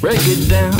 break it down.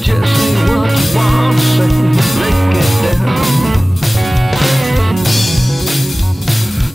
Just say what you want to say, break it down.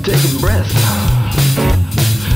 Take a breath,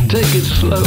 take it slow.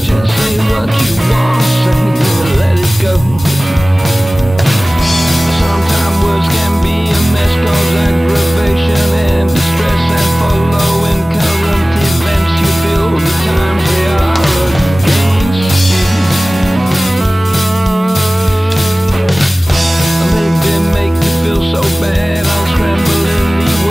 Just say what you want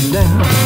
now.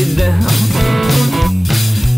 it down.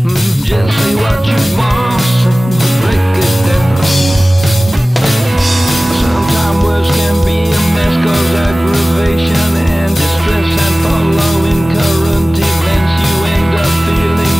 Just gently what you want, break it down. Sometimes words can be a mess, cause aggravation and distress and following current events. You end up feeling.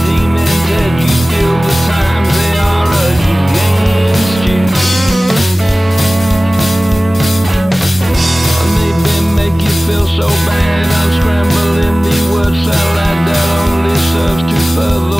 You feel the times they are against you. Maybe make you feel so bad, the words further